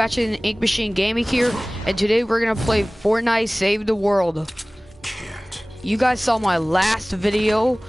Batchin Ink Machine Gaming here, and today we're gonna play Fortnite Save the World. Can't. You guys saw my last video.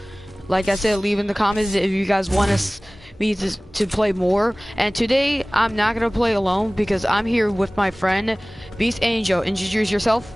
Like I said, leave in the comments if you guys want us me to, to play more. And today, I'm not gonna play alone because I'm here with my friend, Beast Angel. Introduce yourself.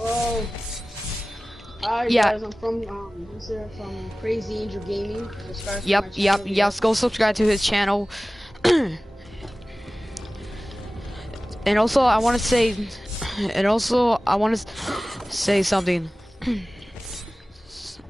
Oh. Hi Yeah. guys, I'm from um, what's it, from Crazy Angel Gaming. Subscribe Yep, my yep, channel. yes. Go subscribe to his channel. and also, I want to say, and also, I want to say something.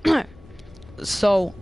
so,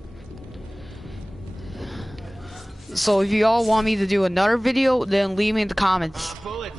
so if you all want me to do another video, then leave me in the comments. Halfway.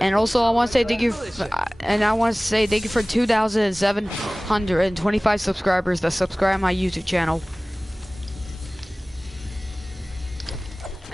And also, I want to say thank you, uh, and I want to say thank you for 2,725 subscribers that subscribe my YouTube channel.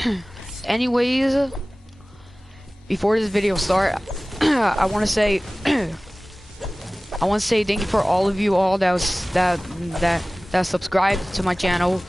Anyways, before this video start, I want to say, I want to say thank you for all of you all that was that that that subscribed to my channel,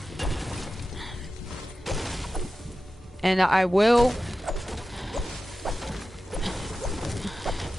and I will.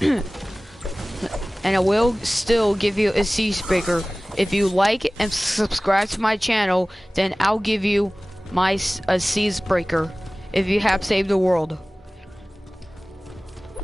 and I will still give you a Siegebreaker. If you like and subscribe to my channel, then I'll give you my a Siegebreaker if you have saved the world.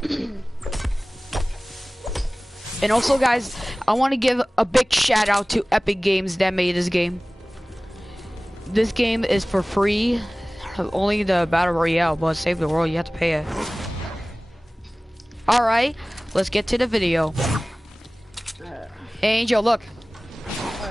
and also, guys, I want to give a big shout out to Epic Games that made this game. This game is for free, only the battle royale, but save the world you have to pay it. All right, let's get to the video. Hey, Angel, look.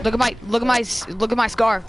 Look at my look at my look at my scar.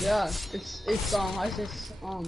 Yeah, it's it's um I just um.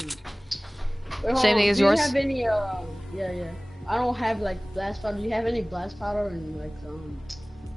Wait, Same thing as do yours? you have any uh yeah yeah? I don't have like blast powder. Do you have any blast powder and like um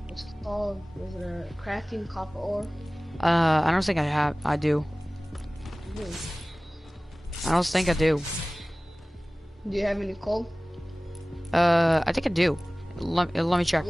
what's it called? Was it a crafting copper ore? Uh, I don't think I have. I do. I don't think I do. Do you have any coal? Uh, I think I do. Let, uh, let me check.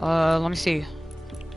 Uh, let me see.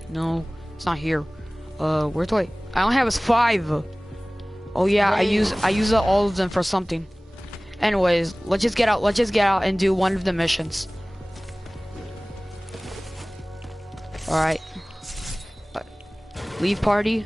No, it's not here. Uh, where do I? I only have five. Oh yeah, I use I use all of them for something. Anyways, let's just get out. Let's just get out and do one of the missions. All right. Leave party.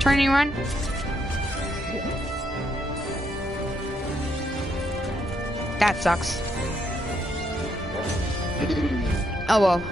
Training run. That sucks. Oh well.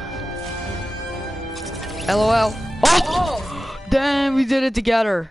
LOL. Oh! Damn, we did it together.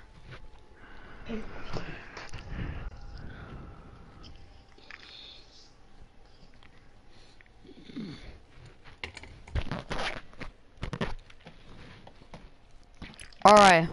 Alright.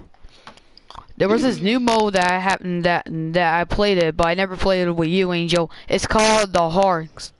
There was this new mode that I happened that that I played it, but I never played it with you, Angel. It's called the Harks.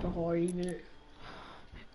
The even.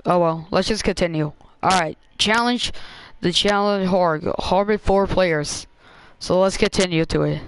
Oh well, let's just continue. Alright, challenge the challenge hard hard four players. So let's continue to it.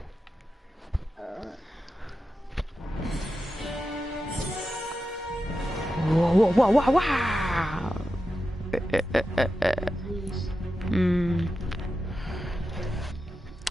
Whoa, whoa, whoa, wow. Hmm.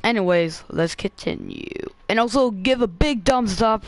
Anyways, let's continue. And also give a big thumbs up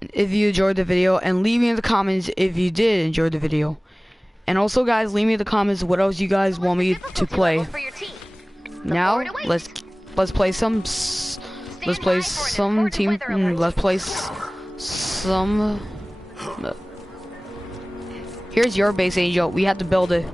if you enjoyed the video and leave me in the comments if you did enjoy the video. And also guys, leave me in the comments what else you guys want me to play. For your team. Now, let's let's play some let's play some team mm, let's play some Here's your base angel. We have to build it.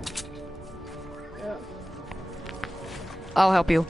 I'll help you.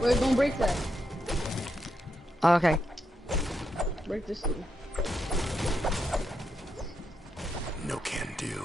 Wait, don't break that. Oh, okay. Break this thing. No can do.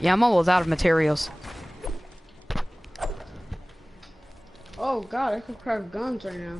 Yeah, I'm almost out of materials. Oh god, I could craft guns right now.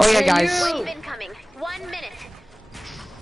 Oh yeah, guys. you! Wave incoming. One minute.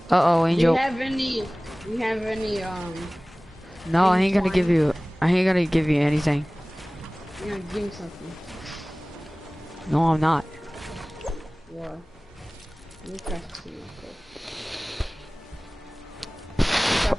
Uh oh, Do you have any? Do you have any? Um, No, I ain't gonna Twine? give you. I ain't gonna give you anything. you know, give me something. No, I'm not. What? Let me craft some.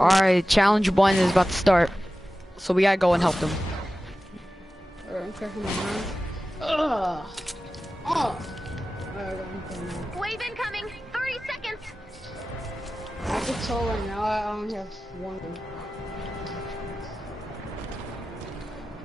All right, challenge one is about to start, so we gotta go and help them. I'm cracking my mind. Ugh. Oh. Alright, I'm coming. Wave incoming. 30 seconds. I can tell right now I only have one.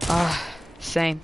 Ah, same.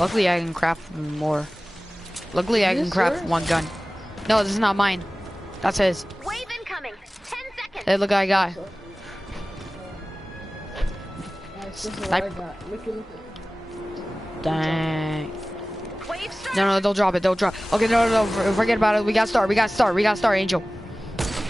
Luckily, I can craft more. Luckily, I can craft yours? one gun. No, this is not mine. That's his. Wave incoming. 10 seconds. Hey, look, I got. That's just what Snipe. I got. Look at look at. Dang. No, no, don't drop it. Don't drop. Okay, no, no, no. Forget about it. We got to start. We got to start. We got to start, Angel.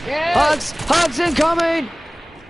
Yeah! Husks, husks incoming.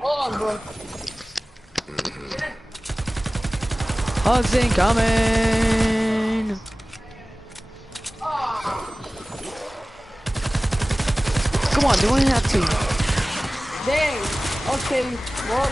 Hold on, bro. Husks incoming. Ah. Come on, do we have to? Dang. Okay, well.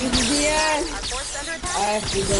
This is the end. Our force under attack. I have to go.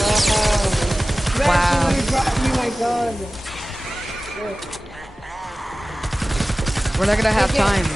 Wow. Me my gun. We're not gonna have Okay. time.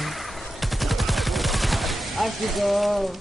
I have to go.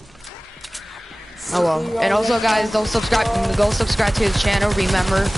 Oh well. And also, guys, don't subscribe. Go subscribe to his channel. Remember.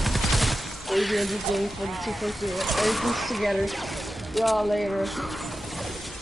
We're game for the 2.2. Everything's together. See y'all later.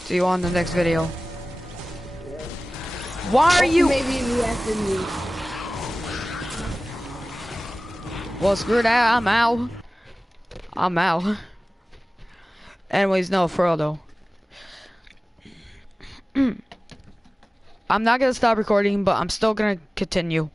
See you on the next video. Why are you? Maybe reacting me. Well, screw that. I'm out. I'm out. Anyways, no, though. I'm not gonna stop recording, but I'm still gonna continue.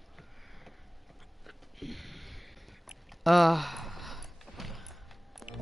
Uh,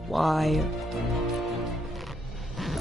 why?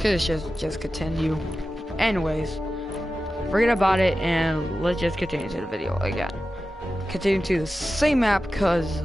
Could just just continue. Anyways, forget about it and let's just continue to the video again. Continue to the same map, cause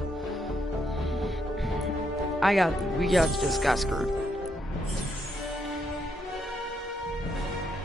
I got we got just got screwed.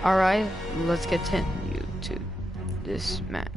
Alright, let's continue to this map.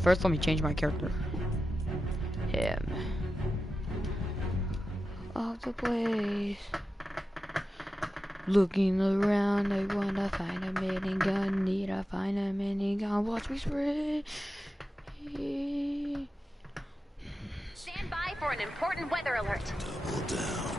First let me change my character. Him. Off the place. Looking around, I wanna find a minigun. Need to find a minigun. Watch me spray. Stand by for an important weather alert. Double down.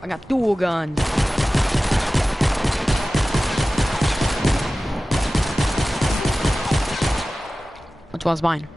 I got dual guns. Which one's mine?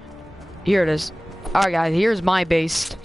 Here it is. Alright guys, here's my base.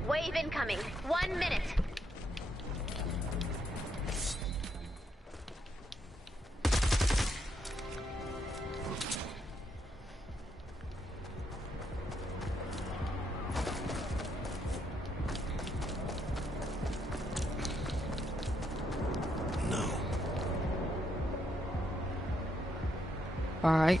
Alright. Wave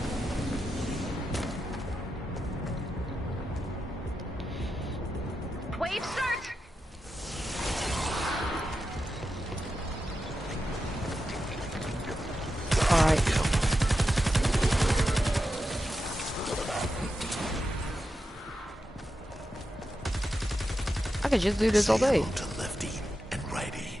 I could just do this all day. To lefty and righty.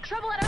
Trouble at. I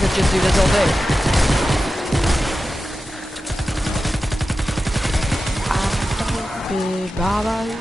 could just do this all day.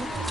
I'm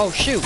Oh shoot.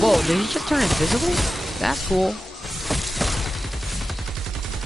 Whoa, did he just turn invisible? That's cool.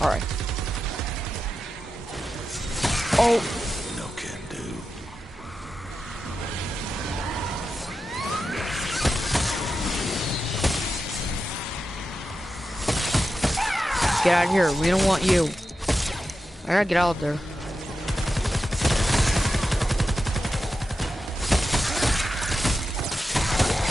Alright. Oh, No can do. get out of here. We don't want you. I gotta get out of there.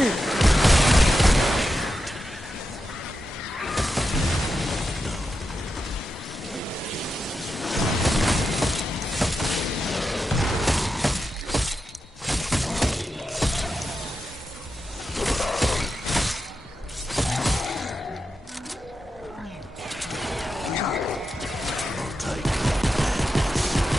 Nope.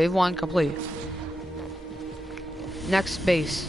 Wave one complete. Next base.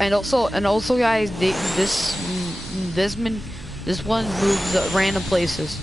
And also, and also, guys, this, this min, this one moves random places.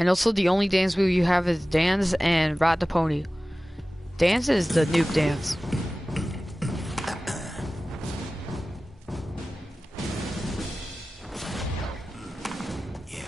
And also, the only dance move you have is dance and ride the pony. Dance is the noob dance. Yeah.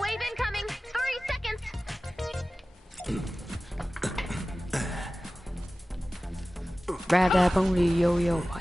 Wave incoming. Three seconds. Ride that pony, yo yo.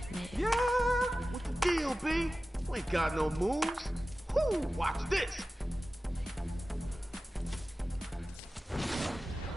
B? You ain't got no moves. Whoo, watch this.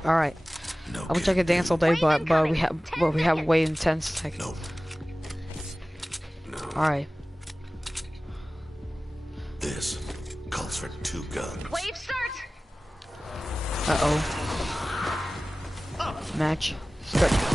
All right, No I wish I can could dance all day, but but we have but we have way in ten seconds. Nope. All right. This calls for two guns. Wave start. Uh oh. Match. Start.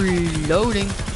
Reloading.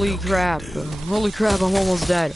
Holy crap. Holy crap, I'm almost dead.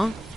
Huh?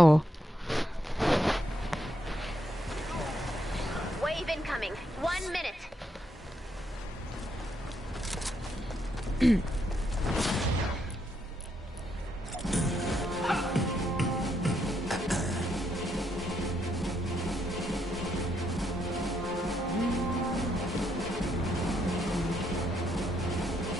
Oh.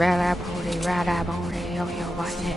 Rada booty, rada booty, oh yo, what's it?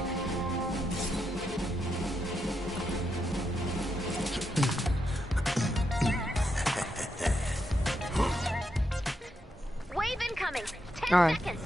Wave incoming. 10 Alright. seconds.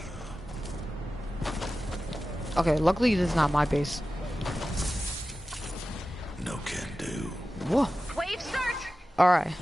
Okay, luckily this is not my base. No can do. Whoa. Wave start. Alright.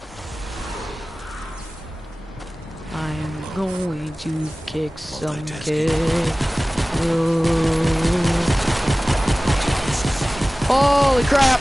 I'm going to kick some kick. Holy crap!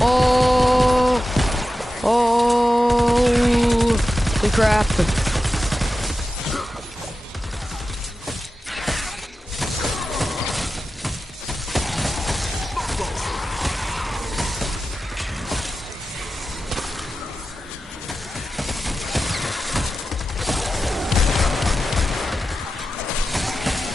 Oh! Oh! Holy crap!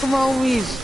Holy smack-molies!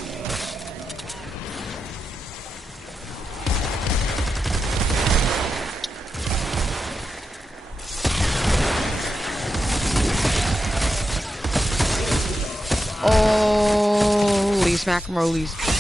Holy smack-molies! Watch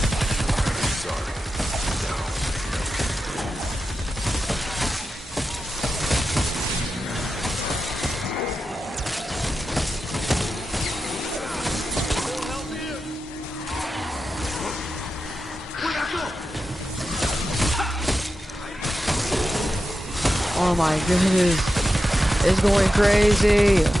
my goodness. It's going crazy.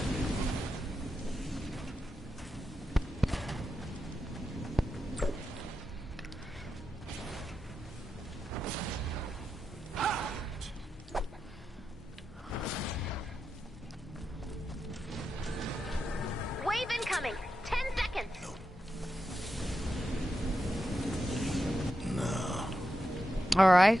Alright.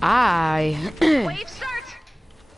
I. Wave start.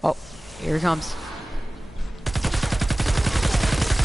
oh, here he comes.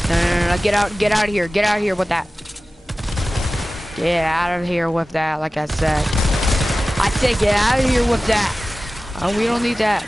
No, no, no, no, get out, get out of here, get out of here with that. Get out of here with that, like I said. I said get out of here with that. Oh, we don't need that.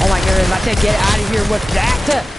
Oh my goodness, I said get out of here with that.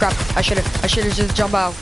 Crap. I should've I should've just jumped out.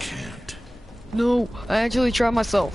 Can't. No, I actually tried myself.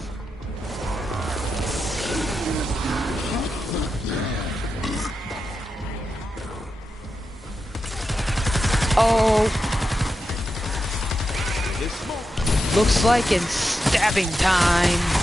Oh. Looks like it's stabbing time.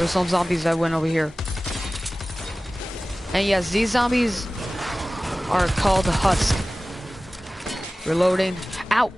There's some zombies that went over here. And yes, these zombies are called Husk. Reloading. Out.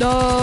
No!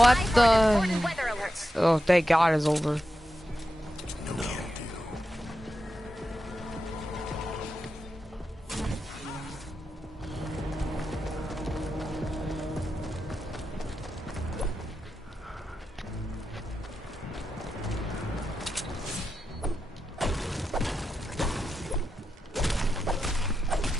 What Stand by for an the important weather alert. Oh thank god it's over.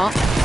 Huh?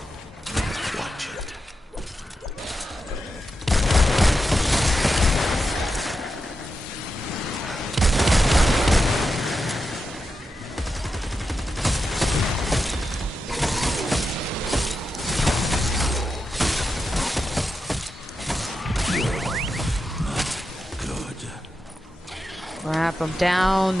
Down.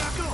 I go?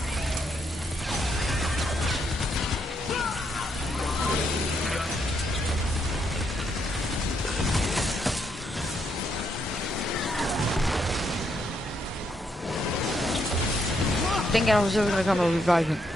Thinking I was ever gonna come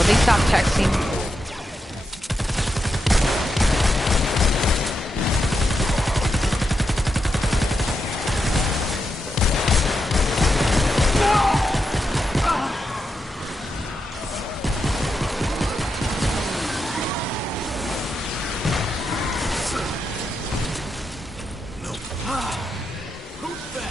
Will they stop texting?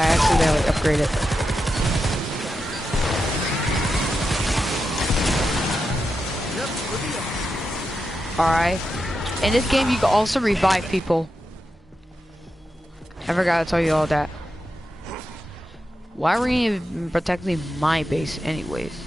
I accidentally upgraded. Alright. In this game, you can also revive people. I forgot to tell you all that. Why were you even protecting my base anyways?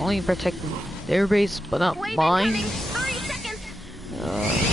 Only protecting their base, but not Wave mine? incoming.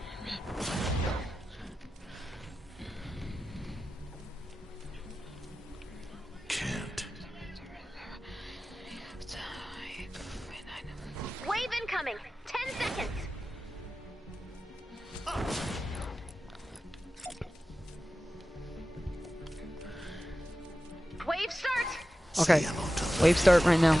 Start right now.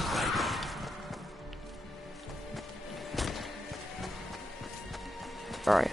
Alright.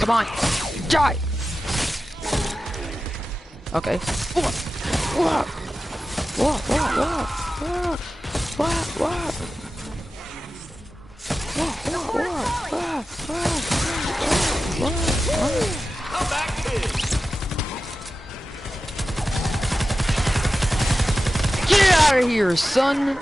Come on, die! Okay. Son!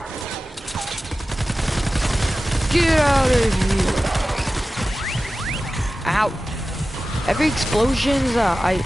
Get out of here! Ow! Every explosion's uh, I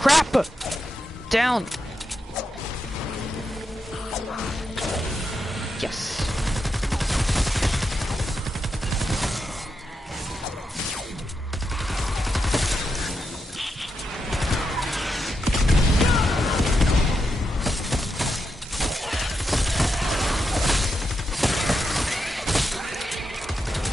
crap down.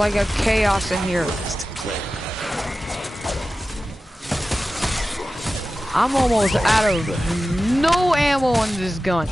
Like a chaos in here. I'm almost out of no ammo on this gun.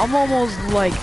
I'm almost like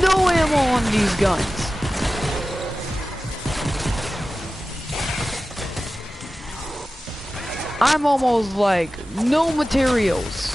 no ammo on these guns. I'm almost like no materials.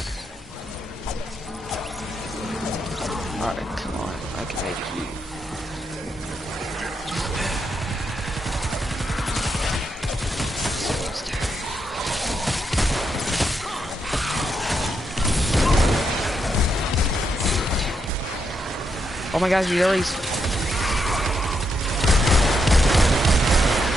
Oh my gosh, already.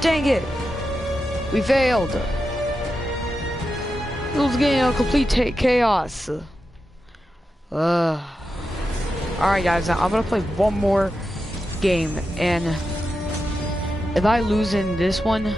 Dang it! We failed. It was getting a complete chaos. Ugh. Alright guys, now I'm gonna play one more game and if I lose in this one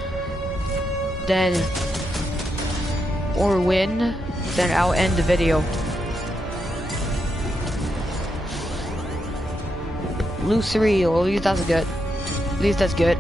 then or win then I'll end the video. Lose three, at least that's good. At least that's good.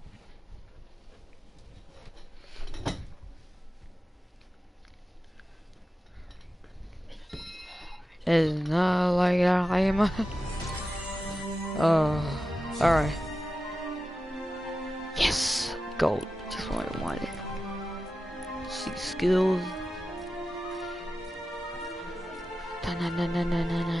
Na na na.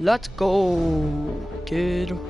Let's go, kid.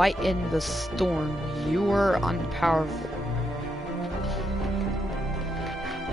Fight in the storm. You are unpowerful.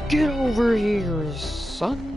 Get over here, son.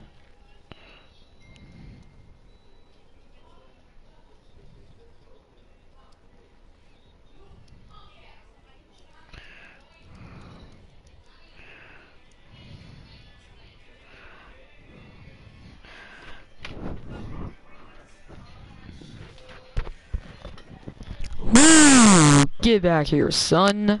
Get back here, son.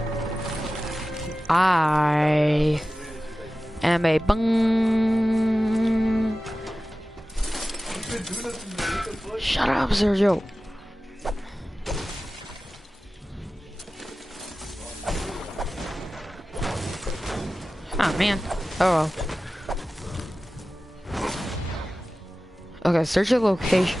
Okay, search the location.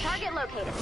Target located.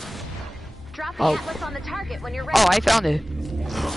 Drop the Oh. atlas on the target when you're oh, ready. Oh, I found it.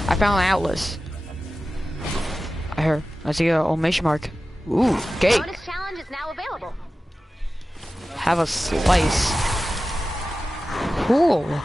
I found an atlas. I heard. I see a old mission mark. Ooh, cake. Bonus challenge is now available. Have a slice. Cool.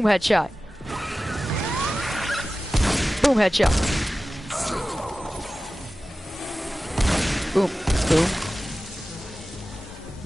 Boom headshot. Boom headshot. Boom. Boom.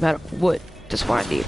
Metal wood. That's what I need.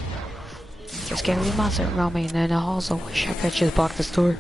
There's gonna be monster around me and I also wish I could just block this door.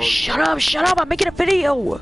Shut up, shut up, I'm making a video!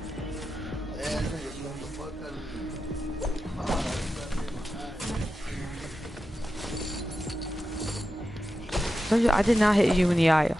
I did not hit you in the eye.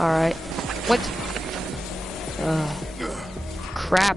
Alright. What? Uh, crap.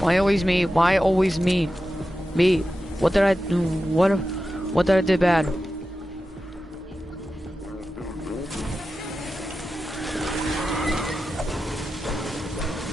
Why always me? Why always me? Me. What did I do? What? What did I do bad?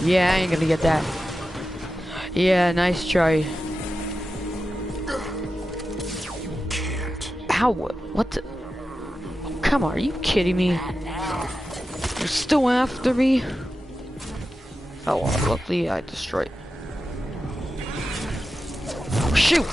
Yeah, I ain't gonna get that. Yeah, nice try. Ow, what the? Oh, come on, are you kidding me? You're still after me? Oh, well, luckily I destroyed. Oh, shoot!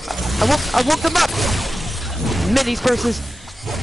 I woke, I woke them up! Minis versus,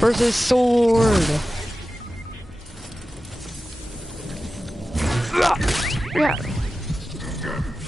versus sword.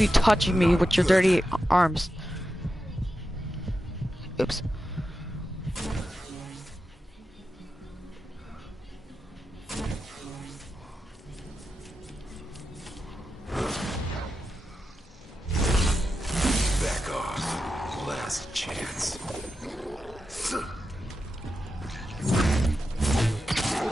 You touching me with your dirty arms? Oops.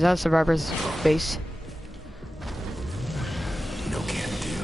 Is that a survivor's base? No can do.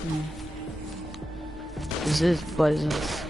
Hmm. This is, what is this?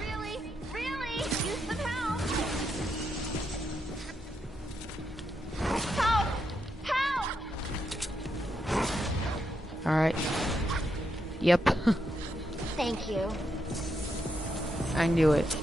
Really? Really? Use some help. Help! Help! Alright. Yep. Thank you. I knew it.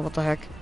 Oh, what the heck?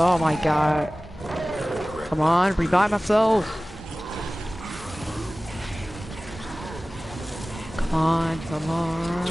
Oh my god. Come on, revive myself. Come on, come on.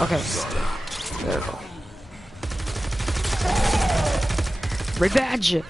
Okay. There we go. Revenge!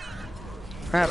Crap.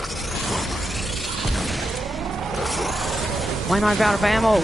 Why am I out of ammo?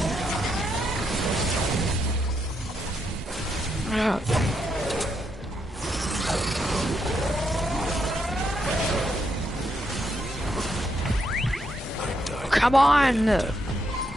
Ah. Come on!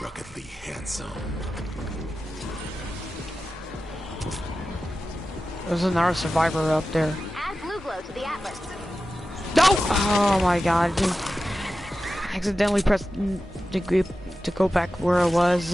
Ruggedly handsome. There's another survivor up there. Add blue glow to the atlas. No! Oh my god. I accidentally pressed the grip to go back where I was.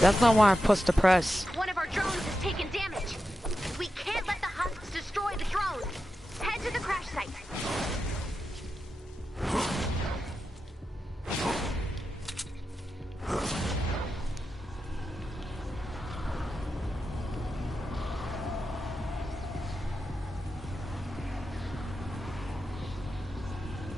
That's not why I pushed the press.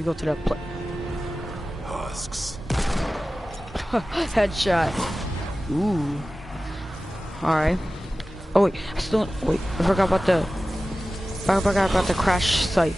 To go to that place. Husks. Headshot. Ooh. Alright. Oh wait, I still wait, I forgot about the I forgot about the crash site.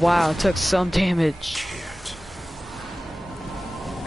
Wow, took some damage. Can't.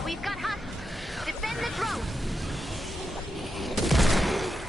We've got hostiles. Defend the drone.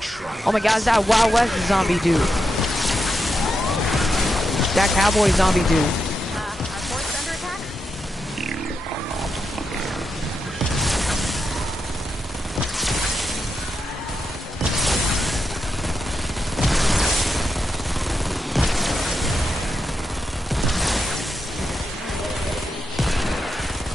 Try. Oh my god, is that Wild West zombie dude. That cowboy zombie dude.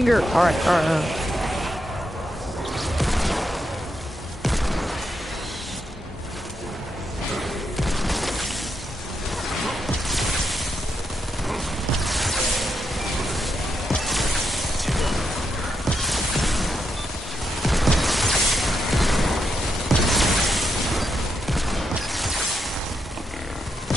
Flinger! Alright, alright. Uh.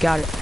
Got it.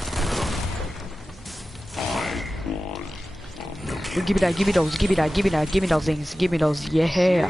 Give me that, give me those, give me that, give me that, give me those things, give me those, yeah.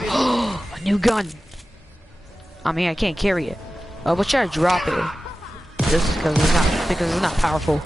A new gun. I mean, I can't carry it. Uh, but should I drop it? Just because it's not, because it's not powerful.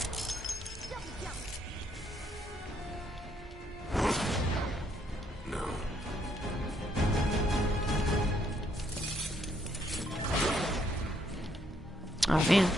Oh man,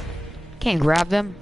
can't grab them.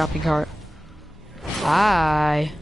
Shopping cart. Bye.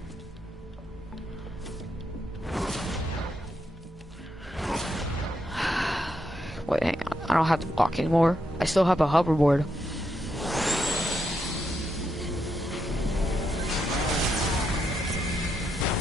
Wait, hang on. I don't have to walk anymore. I still have a hoverboard.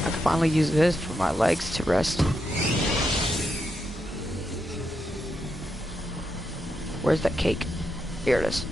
I can finally use this for my legs to rest. Where's that cake? Here it is.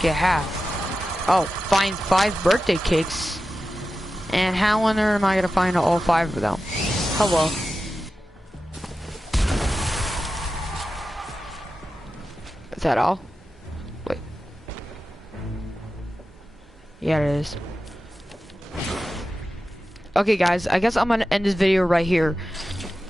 Get half. Oh, find five birthday cakes. And how on earth am I gonna find all five of them? Oh, Hello. Is that all? Wait. Yeah, it is. Okay, guys, I guess I'm gonna end this video right here.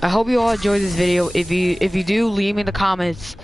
I hope you all enjoyed this video. If you if you do, leave me in the comments.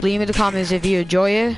Leave me in the comments if you enjoy it.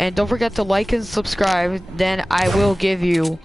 And don't forget to like and subscribe. Then I will give you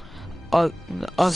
a, a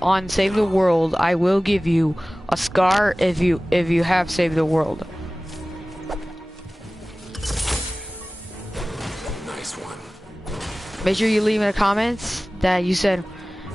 on Save the World. I will give you a scar if you if you have saved the world. Nice one. Make sure you leave in the comments that you said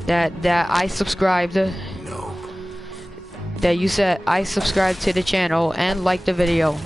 that that I subscribed. No. That you said I subscribed to the channel and like the video.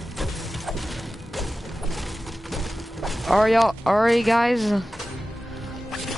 Alright y'all, alright guys.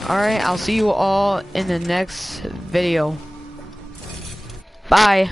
Alright, I'll see you all in the next video. Bye.